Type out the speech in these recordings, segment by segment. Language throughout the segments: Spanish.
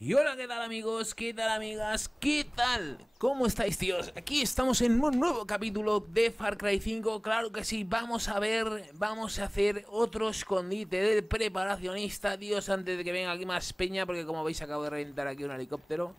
Y hola, ¿qué tal amigos? ¿Qué tal amigas? ¿Qué tal? ¿Cómo estáis, tíos? Aquí estamos en un nuevo capítulo de Far Cry 5. Claro que sí, vamos a ver, vamos a hacer otro escondite del preparacionista, tíos, antes de que venga aquí más peña, porque como veis acabo de reventar aquí un helicóptero.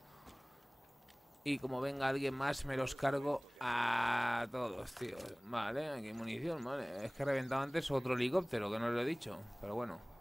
Y como venga alguien más, me los cargo a todos, tíos. Vale, aquí hay munición, vale. Es que he reventado antes otro helicóptero, que no lo he dicho, pero bueno.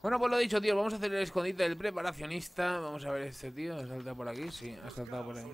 Bueno, pues lo dicho, tío, vamos a hacer el escondite del preparacionista. Vamos a ver este tío, ¿ha saltado por aquí? Sí, ha saltado por aquí.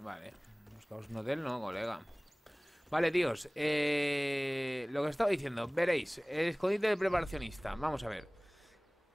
Vale, buscamos un hotel, no, colega. Vale, tíos, eh, lo que estaba diciendo, veréis, el escondite del preparacionista. Vamos a ver.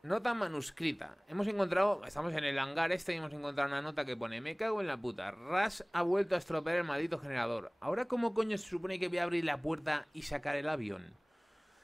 Nota manuscrita. Hemos encontrado, estamos en el hangar este y hemos encontrado una nota que pone Me cago en la puta, Ras ha vuelto a estropear el maldito generador. Ahora, ¿cómo coño se supone que voy a abrir la puerta y sacar el avión?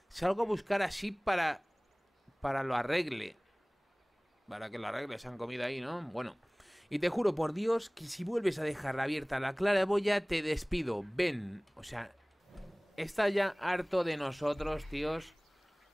Salgo a buscar así para para lo arregle. Para que lo arregle, se han comido ahí, ¿no? Bueno. Y te juro por Dios que si vuelves a dejar abierta la claraboya, te despido. Ven. O sea, está ya harto de nosotros, tíos.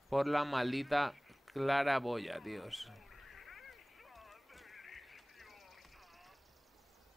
Por la maldita claraboya, tíos.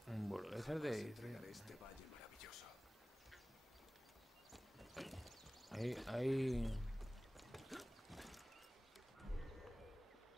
Un bolo, de este valle maravilloso. Ahí, ahí...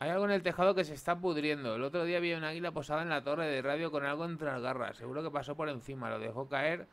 Hay algo en el tejado que se está pudriendo. El otro día vi una águila posada en la torre de radio con algo entre las garras. Seguro que pasó por encima, lo dejó caer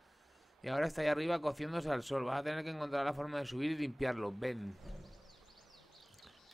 y ahora está ahí arriba cociéndose al sol. Vas a tener que encontrar la forma de subir y limpiarlo. Ven.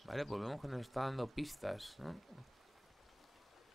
Vale, pues vemos que nos está dando pistas, ¿no?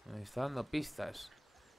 Nos está dando pistas.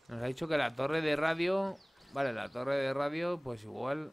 Nos ha dicho que la torre de radio... Vale, la torre de radio, pues igual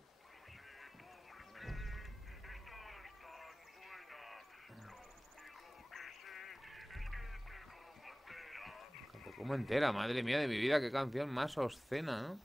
Como entera, madre mía de mi vida, qué canción más obscena, ¿no?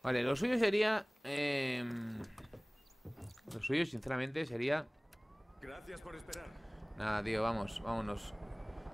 Vale, lo suyo sería... Em, lo suyo, sinceramente, sería... Gracias por esperar. Nada, tío, vamos, vámonos.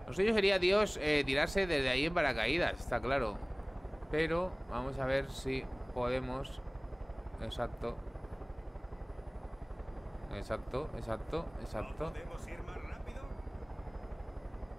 Lo suyo sería, Dios, eh, tirarse desde ahí en paracaídas, está claro. Pero vamos a ver si podemos... Exacto. Exacto, exacto, exacto. ¿Podemos ir más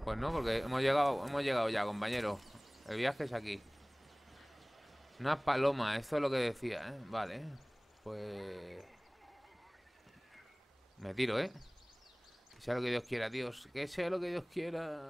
pues no, porque hemos llegado, hemos llegado ya, compañero. El viaje es aquí. Una paloma, esto es lo que decía, ¿eh? Vale. Pues... Me tiro, ¿eh? Que sea lo que Dios quiera, Dios. Que sea lo que Dios quiera.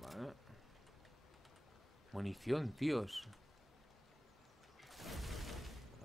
Vale. Munición, tíos.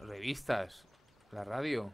Revistas. La radio.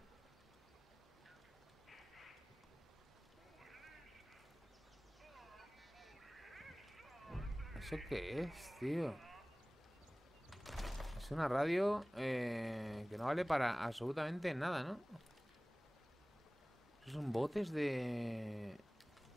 ¿Eso qué es, tío? Es una radio eh, que no vale para absolutamente nada, ¿no? Son botes de...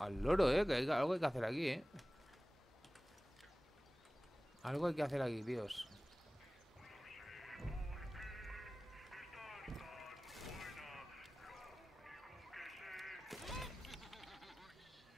Al loro, ¿eh? Que algo hay que hacer aquí, ¿eh? Algo hay que hacer aquí, Dios.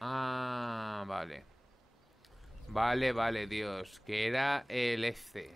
Ah, vale. Vale, vale, Dios. Que era el este.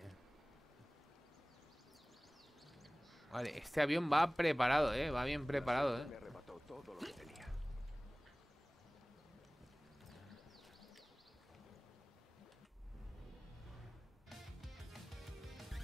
Vale, este avión va preparado, eh. Va bien preparado, eh.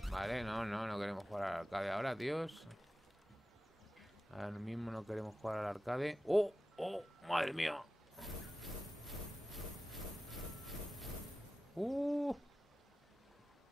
Vale, no, no, no queremos jugar al arcade ahora, tíos. Ahora mismo no queremos jugar al arcade. ¡Oh! ¡Oh! ¡Madre mía! ¡Uh!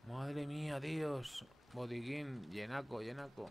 Madre mía, Dios. Botiquín, llenaco, llenaco.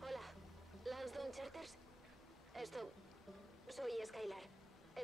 Hola, Lansdowne Charters. Esto... Soy Skylar.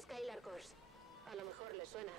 Skylar Course. A lo mejor le suena.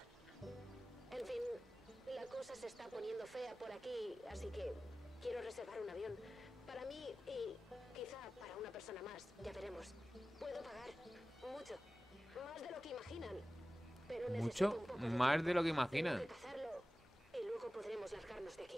En fin, la cosa se está poniendo fea por aquí, así que quiero reservar un avión. Para mí y quizá para una persona más, ya veremos. Puedo pagar mucho, que imaginan. Pero Mucho más de lo que imaginan. y luego podremos largarnos de aquí.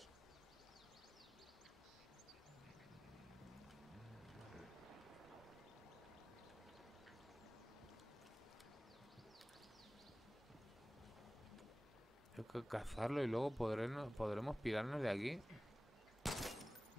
Hay que cazarlo y luego podremos, podremos pirarnos de aquí.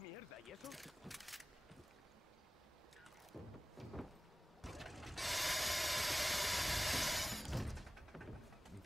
Mierda, ¿y eso?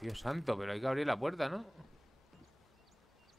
Dios santo, pero hay que abrir la puerta, ¿no?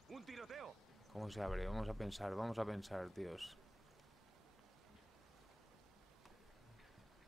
¡Un tiroteo! ¿Cómo se abre? Vamos a pensar, vamos a pensar, tíos.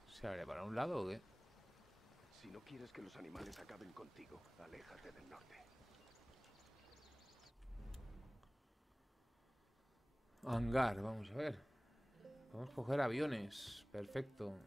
¿Se abre para un lado o qué? Si no quieres que los animales acaben contigo, aléjate del norte. Hangar, vamos a ver. Podemos coger aviones. Perfecto.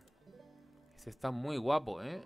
Este está muy guapo, ¿eh?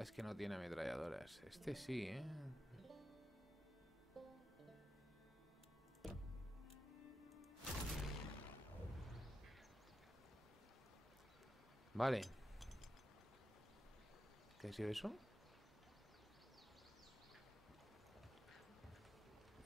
Es que no tiene ametralladoras. Este sí, ¿eh? Vale. ¿Qué ha sido eso?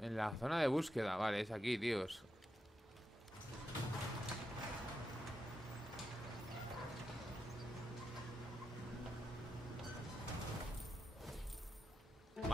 En la zona de búsqueda, vale, es aquí, tíos.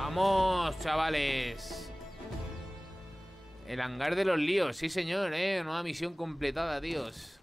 ¡Vamos, chavales! El hangar de los líos, sí señor, eh Nueva misión completada, tíos.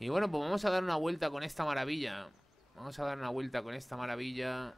Y bueno, pues vamos a dar una vuelta con esta maravilla. Vamos a dar una vuelta con esta maravilla.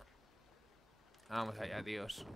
Vamos allá, tíos.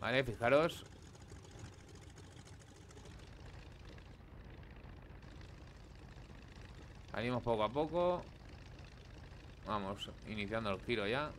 Vale, fijaros. Salimos poco a poco Vamos, iniciando el giro ya.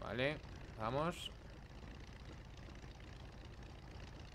Vale, vamos.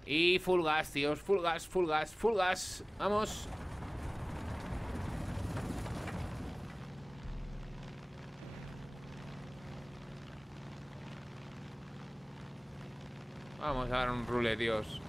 Y full gas, tíos Full gas, full gas, full gas. Vamos. Vamos a dar un rule, Dios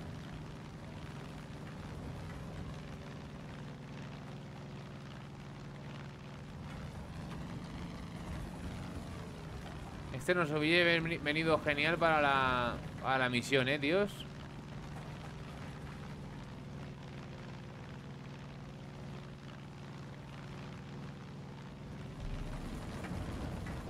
Este nos hubiera venido genial para la, para la misión, ¿eh, Dios?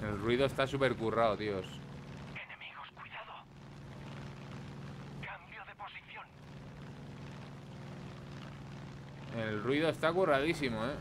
El ruido está súper currado, Dios. Enemigos, cuidado. Cambio de posición. El ruido está curradísimo, ¿eh?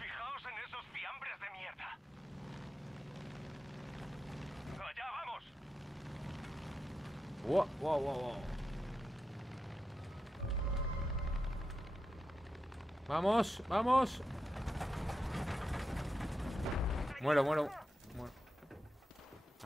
Fijaos en esos fiambres de mierda. Allá vamos. Vamos, vamos. Muero, muero. muero.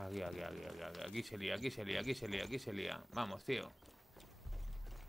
Aquí, aquí, aquí, aquí, aquí, aquí se lía, aquí se lía, aquí se lía, aquí se lía. Vamos, tío.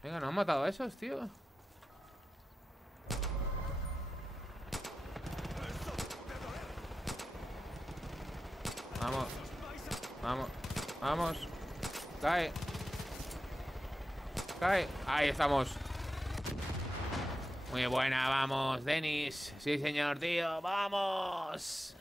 Venga, ¿nos han matado a esos, tío? Vamos. Vamos. Vamos. Cae. Ahí estamos. Muy buena, vamos, Denis. Sí, señor, tío, vamos.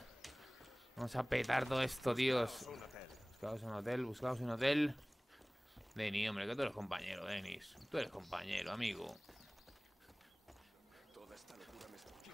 Vamos a petar todo esto, tíos. Buscaos un hotel, buscaos un hotel. Denis, hombre, que tú eres compañero, Denis. Tú eres compañero, amigo. Toda esta locura me surgió.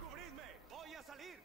¡Cubridme! ¡Voy a salir!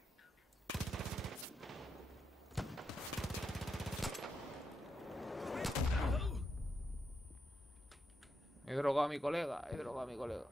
He drogado a mi colega, he drogado a mi colega.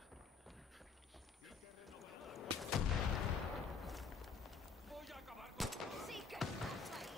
¡Voy a acabar con... Sí que estás ahí.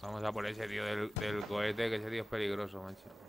Vamos a por ese tío del, del cohete, que ese tío es peligroso, macho.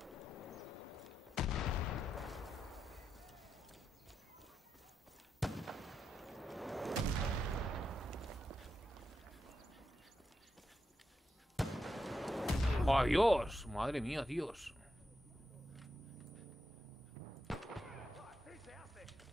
Dios! Madre mía, Dios.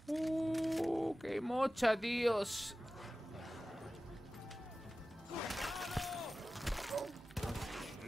¡Uh! ¡Qué mocha, Dios!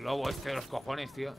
lobo este de los cojones, tío.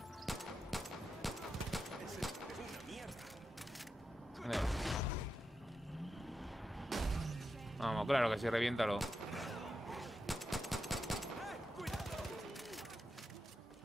Vamos, claro que sí, reviéntalo.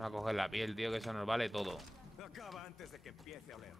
A coger la piel, tío, que eso nos vale todo. Acaba antes de que empiece a oler.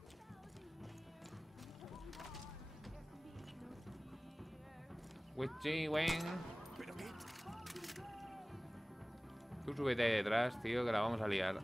Tú súbete ahí detrás, tío, que la vamos a liar.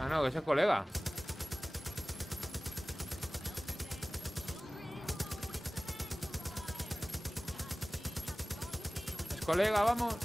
Ah, no, que ese es colega. Colega, vamos.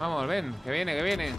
Vamos, ven, que viene, que viene.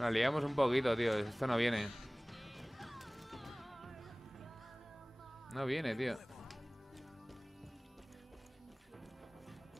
Nos liamos un poquito, tío. Esto no viene. No viene, tío.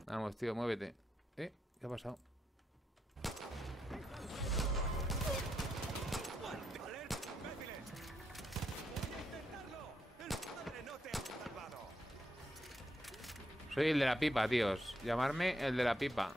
Vamos, tío, muévete. ¿Eh? ¿Qué ha pasado? Soy el de la pipa, tíos. Llamarme el de la pipa.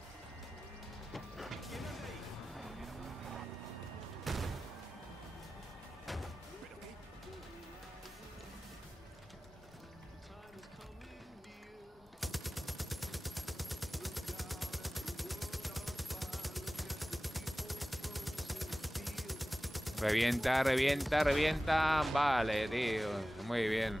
Revienta, revienta, revienta. Vale, tío. Muy bien.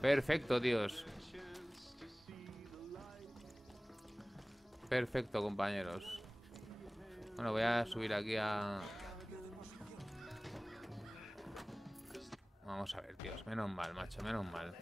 Perfecto, tíos. Perfecto, compañeros. Bueno, voy a subir aquí a... Vamos a ver, tíos. Menos mal, macho, menos mal.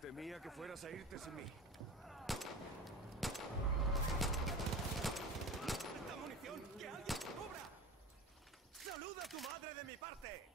Temía que fueras a irte sin mí.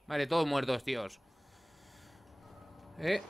Vale, todos muertos, tíos. Eh.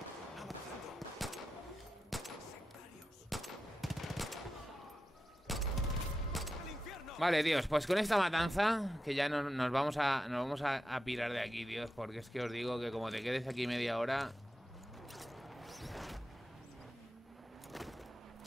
Vale, tíos, pues con esta matanza Que ya nos, vamos, a, nos vamos a, pirar de aquí, tíos Porque es que os digo que como te quedes aquí media hora.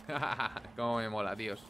Cómo me mola, tíos.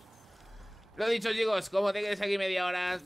Lo dicho, chicos, como te quedes aquí media hora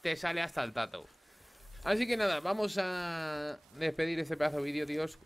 Te sale hasta el tato Así que nada, vamos a despedir este pedazo de vídeo, tíos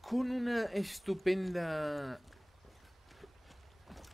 Con una estupenda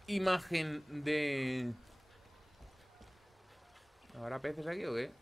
imagen de... ¿Habrá peces aquí o qué?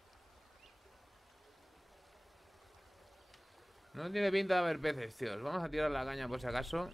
No tiene pinta de haber peces, tíos. Vamos a tirar la caña por si acaso.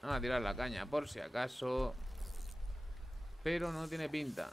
Vamos a tirar la caña por si acaso. Pero no tiene pinta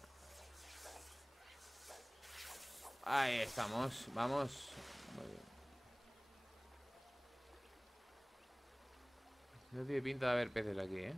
Ahí estamos, vamos. No tiene pinta de haber peces aquí, ¿eh?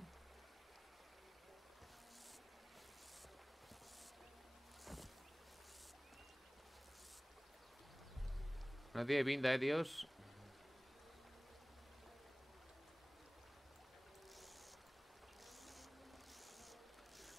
No tiene pinta, eh, tíos.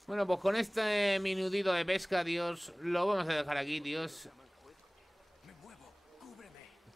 Bueno, pues con este minutito de pesca, Dios, lo vamos a dejar aquí, Dios.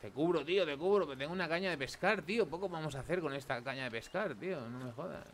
Te cubro, tío, te cubro, que tengo una caña de pescar, tío. Poco vamos a hacer con esta caña de pescar, tío. No me jodas.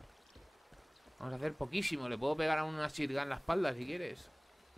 Vamos a hacer poquísimo. Le puedo pegar a una sirga en la espalda si quieres.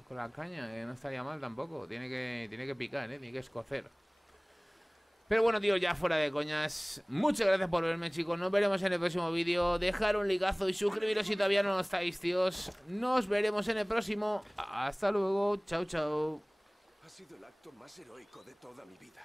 Con la caña, que no estaría mal tampoco. Tiene que, tiene que picar, ¿eh? Tiene que escocer. Pero bueno, tío, ya fuera de coñas. Muchas gracias por verme, chicos. Nos veremos en el próximo vídeo. Dejar un likazo y suscribiros si todavía no estáis, tíos. Nos veremos en el próximo. Hasta luego, chao, chao. Ha sido el acto más heroico de toda mi vida.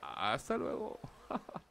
Hasta luego